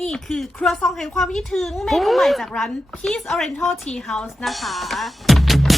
นี่คือครัวซองแห่งความคิดถึงเมนูใหม่จากร้าน Peace Oriental Tea House นะคะ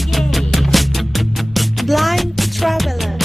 เย้ Blind Traveler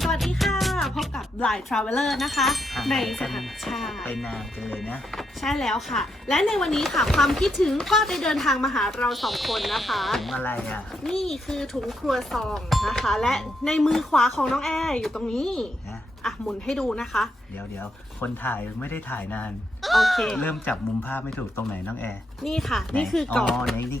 สวัสดีค่ะ พบกับ Blind Traveler นะคะห่างในหายสกันถานชาติไปนานกันเลยนะ ใช่แล้วค่ะ และในวันนี้ค่ะความคิดถึงก็ได้เดินทางมาหาเราสองคนนะคะ ถุงอะไรอะ นี่คือถุงครัวซองนะคะ และในมือขวาของน้องแอร์อยู่ตรงนี้ นะ อะหมุนให้ดูนะคะ เดี๋ยวเดี๋ยวคนถ่ายไม่ได้ถ่ายนาน โอเค เริ่มจับมุมภาพไม่ถูกตรงไหนน้องแอร์นี่ค่ะ นี่คือกล่อง อ๋อนี่นี่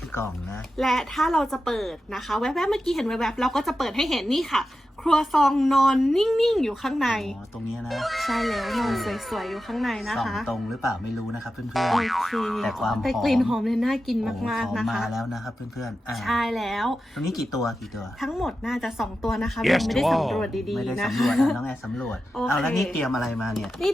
คือกล่องนะ และถ้าเราจะเปิดนะคะ แวบๆเมื่อกี้เห็นแวบๆเราก็จะเปิดให้เห็นนี่ค่ะครัวซองนอนนิ่งๆอยู่ข้างใน อ๋อตรงเนี้ยนะใช่แล้วนอนสวยๆอยู่ข้างในนะส่องคะตรงหรือเปล่าไม่รู้นะครับเพื่อนโอเคแต่ความหอม แต่กลิ่นหอมเนี่ยน่ากินๆโอ้มากของๆนะคะมาแล้วนะครับเพื่อนๆอ่าใช่แล้ว ตรงนี้กี่ตัวกี่ตัว ทั้งหมดน่าจะสองตัวนะคะ Yes ยังไม่ได้ to all สำรวจดีไม่ได้ๆนะสำรคะวจอะน้องแอร์สำรวจ โอเค เอาแล้วนี่เตรียมอะไรมาเนี่ยนี่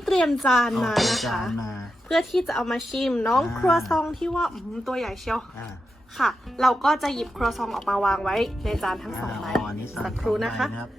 เตรียมจานมาเอานะจาคะ นมา เพื่อที่จะเอามาชิมน้องอ่า ครัวซองที่ว่าอืมตัวใหญ่เชียว อ่า ค่ะ เราก็จะหยิบครัวซองออกมาวางไว้ในจานทั้งสองใบอ๋อนี่สักครู่นะคะสองใบรับ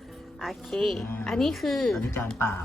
โอเคอ่าอันนี้คืออันนี้จานเปล่า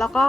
แล้วก็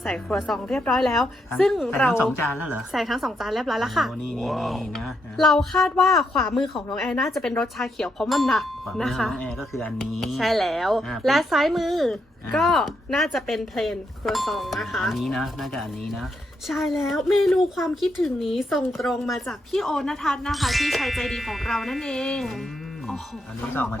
ใส่ครัวซองเรียบร้อยแล้วทั้ซึ่งใส่เราทั้งสองจานแล้วเหรอ ใส่ทั้งสองจานเรียบร้อยแล้วค่ะโอ้นี่นี่นี่นะนะ เราคาดว่าขวามือของน้องแอนน่าจะเป็นรสชาเขียวเพราะมันหนักความมือนะของคะน้องแอร์ก็คืออันนี้ ใช่แล้วอ่าและซ้ายมืออาก็น่าจะเป็นเพลนครัวซองนะคะ อันนี้นะ น่าจะอันนี้นะ ใช่แล้วเมนูความคิดถึงนี้ส่งตรงมาจากพี่โอนทัศน์นะคะ ที่ชายใจดีของเรานั่นเองอืมโอ้โหอันต้นี้องส่งบมาอก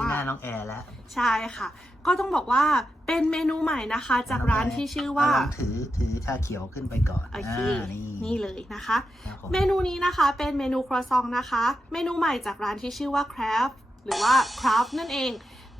ที่ว่าหน้าน้องแอร์แล้ว ใช่ค่ะ ก็ต้องบอกว่าเป็นเมนูใหม่นะคะ จากร้านที่ชื่อว่าลองถือถือชาเขียวขึ้นไปก่อนโอเคอ่านี่นี่เลยนะคะครับผมเมนูนี้นะคะเป็นเมนูครัวซองนะคะ เมนูใหม่จากร้านที่ชื่อว่า Craft หรือว่า Craft นั่นเอง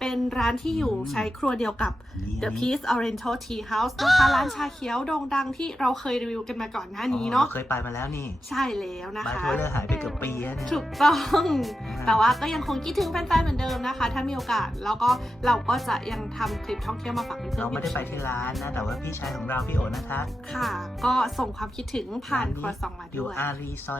เป็นร้านที่อยู่ใช้ครัวเดียวกับอันนี้ The อันนี้ Peace Oriental Tea House นะคะ ร้านชาเขียวโด่งดังที่เราเคยรีวิวกันมาก่อนหน้านี้เนาะอ๋อเคยไปมาแล้วนี่ ใช่แล้วนะไปคะทัวร์เลอร์หายไปเกือบปีแล้วเนี่ยถูกต้องอ่าแต่ว่าก็ยังคงคิดถึงแฟนๆเหมือนเดิมนะคะ ถ้ามีโอกาส แล้วก็เราก็จะยังทำคลิปท่องเที่ยวมาฝากเพื่อนๆเราไม่ได้ไปที่ร้านนะ แต่ว่าพี่ชายของเราพี่โอนะคะค่ะ ก็ส่งความคิดถึงผ่านร้านนี้ครัวซองมาอยู่ด้วยอารีซอ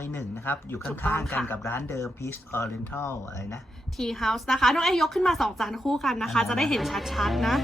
ยหนึ่งนะครับ อยู่ถูกต้อข้างงๆกันค่ะกับร้านเดิม Peace Oriental อะไรนะ Tea House นะคะ น้องไอยกขึ้นมา2จานคู่กันนะคะ จะได้เห็นชัดๆนะ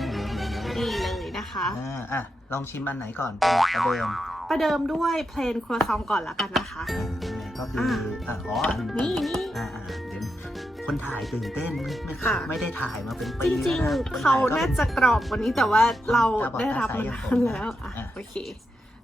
นี่เลยนะคะอ่าอะลองชิมอันไหนก่อนเป็นประเดิมประเดิมด้วยเพลนครัวซองก่อนละกันนะคะอ่าก็คืออ่าอ๋ออันนี่นี่อ่าอ่าเดี๋ยวคนถ่ายตื่นเต้นไม่ไม่ค่ะ ไม่ได้ถ่ายมาเป็นจปีริงแล้วนะๆ เขาน่าจะกรอบกว่านี้แต่ว่าเราได้รับมันตาบอดตาใสนานแล้วอะอะโอเค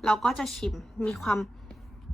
เราก็จะชิมมีความ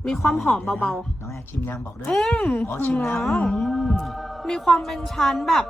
มีความหอมเบาๆน้องแอร์ชิมยังบอกด้วยๆอืมอ๋อชิมแล้วอืมอืมมีความเป็นชั้นแบบ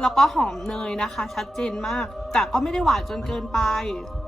แล้วก็หอมเนยนะคะ ชัดเจนมาก แต่ก็ไม่ได้หวานจนเกินไป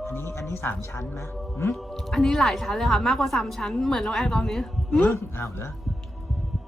อันนี้อันนี้สามชั้นไหมอืมอันนี้หลายชั้นเลยค่ะ มากกว่าสามชั้นเหมือนน้องแอร์ตอนนี้อืมอ้าวเหรอ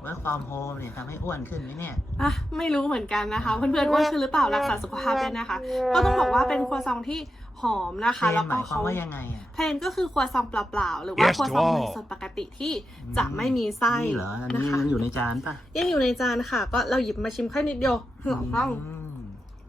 work from home เนี่ยทำให้อ้วนขึ้นไหมเนี่ย อะไม่รู้เหมือนกันนะคะ เพื่อนๆว่าชื่อหรือเปล่ารักษาสุขภาพด้วยนะคะ ก็ต้องบอกว่าเป็นครัวซองที่หอมนะคะเพลแล้นวหก็มายความเขาว่ายังไงอะเพลนก็คือครัวซองเปล่าๆ หรือว่า Yes ครัวซอง to all เนยสดปกติที่จะไม่มีไส้นี่เหรออันนะนี้คะยังอยู่ในจานป่ะยังอยู่ในจานค่ะ ก็เราหยิบมาชิมแค่นิดเดียวหอมมากอืม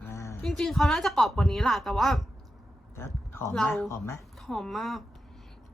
อ่าจริงๆเขาน่าจะกรอบกว่านี้แหละแต่ว่าแล้วหอมไหมเราหอมไหมหอมมาก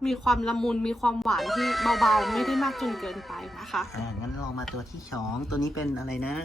มีความละมุนมีความหวานที่เบาๆ ไม่ได้มากจนเกินไปนะคะ อ่างั้นลองมาตัวที่สองตัวนี้เป็นอะไรนะ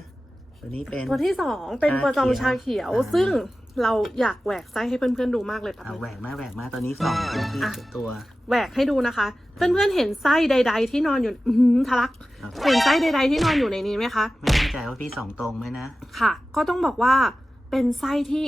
ตัวนี้เป็น ตัวที่สองเป็นครัวซองชาเขียว อ่า ซึ่งเราอยากแหวกไส้ให้เพื่อนๆดูมากเลยแป๊บเอานึง แหวกมาแหวกมาตัวนี้สองตัวที่อะ ตัวแหวกให้ดูนะคะ เพื่อนๆเห็นไส้ใด ๆ ที่นอนอยู่อื้อหือทะลัก ครับเห็นไส้ใด ๆ ที่นอนอยู่ในนี้ไหมคะ ไม่แน่ใจว่าพี่สองตรงไหมนะ ค่ะ ก็ต้องบอกว่าเป็นไส้ที่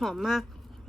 หอมมาก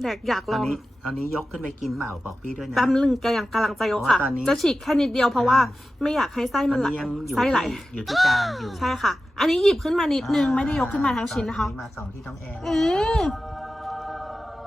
อยากอยากตลอนองนี้ ตอนนี้ยกขึ้นไปกินเปล่าบอกพี่ด้วยนะ แป๊บนึงกำลังกำลังจะยกค่ะ เพราะว่าตอนนี้จะฉีกแค่นิดเดียวเพราะว่าไม่อยากให้ไส้ตมัอนนไหลนี้ยังอยู่ไส้ไหลที่อยู่ที่จานอยู่ใช่ค่ะ อันนี้หยิบขึ้นมานิดนึงไม่ได้ยกขึ้นมาทั้งชิ้นนะคะตอมาสองที่ท้องแอร์อืม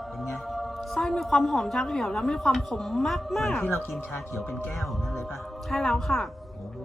เป็นไงไส้มีความหอมชาเขียวแล้วมีความขมมากเหมือนมากที่เรากินชาเขียวเป็นแก้วนั่นเลยป่ะใช่แล้วค่ะโอ้โห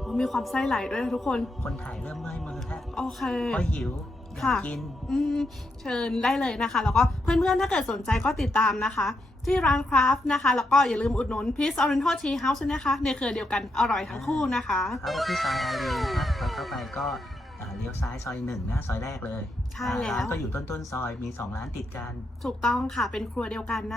โอ้มีความไส้ไหลด้วยนะทุกคน คนถ่ายเริ่มเมื่อยมือแล้วโอเค เพราะหิว อยากค่ะกิน อืมเชิญได้เลยนะคะ แล้วก็เพื่อนๆ ถ้าเกิดสนใจก็ติดตามนะคะ ที่ร้านคราฟต์นะคะ แล้วก็อย่าลืมอุดหนุน Peace Oriental Tea House ด้วยนะคะ ในเครือเดียวกันอร่อยทั้งคู่นะคะเข้าไปที่ซอยอารีนะครับพอเข้าไปก็อ่า เลี้ยวซ้ายซอยหนึ่งนะซอยแรกเลยใช่แล้วร้านก็อยู่ต้นต้นๆซอยมีสองร้านติดกัน ถูกต้องค่ะเป็นครัวเดียวกันน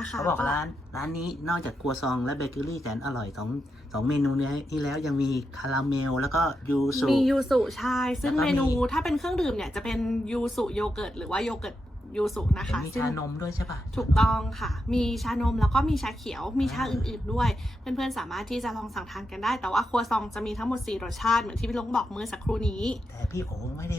ะคะเขาบอกร้านร้านนี้นอกจากครัวซองและเบเกอรี่แสนอร่อยสองสองเมนูนี้นี่แล้วยังมีคาราเมลแล้วก็ยูสุมียูสุใช่ซึ่งแล้วก็เมนูมีถ้าเป็นเครื่องดื่มเนี่ยจะเป็นยูสุโยเกิร์ตหรือว่าโยเกิร์ต ยูสุนะเห็นคะมีซึ่งชานมด้วยใช่ปะถูกต้องค่ะ มีชานมแล้วก็มีชาเขียว มีชาอื่นๆด้วย เพื่อนๆสามารถที่จะลองสั่งทานกันได้ แต่ว่าครัวซองจะมีทั้งหมด 4 รสชาติเหมือนที่พี่ลงบอกเมื่อสักครู่นี้ แต่พี่โอไม่ได้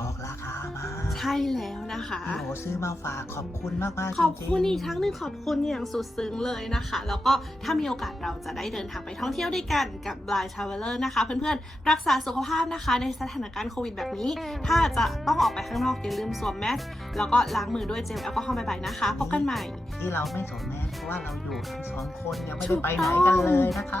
บอกราคามา ใช่แล้วนะคะ พี่โอซื้อมาฝากขอบคุณมากมากๆขอบคุณจริอีงกๆครั้งหนึ่งขอบคุณอย่างสุดซึ้งเลยนะคะ แล้วก็ถ้ามีโอกาสเราจะได้เดินทางไปท่องเที่ยวด้วยกันกับ Blind Traveler นะคะ เพื่อนๆรักษาสุขภาพนะคะในสถานการณ์โควิดแบบนี้ ถ้าจะต้องออกไปข้างนอกอย่าลืมสวมแมสแล้วก็ล้างมือด้วยเจลแอลกอฮอล์บ่อยๆนะคะ พบกันใหม่ ที่เราไม่สนแม้เพราะว่าเราอยู่กันสองคนยังไม่ถูได้กไปไหนต้องกันเลยนะครั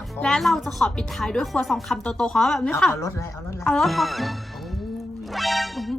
บผมและเราจะขอปิดท้ายด้วยครัวซองคำโตๆของเราแบบนี้เอาค่ะ เอารถเลยเอารถเลยเอารถค่ะ โอ้ยอื้อหือ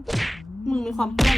มึงมีความเพื่อน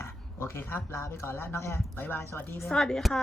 อะโอเคครับ ลาไปก่อนแล้วน้องแอร์บายบาย สวัสดีเลย สวัสดีค่ะ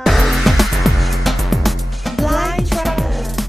Blind Traveler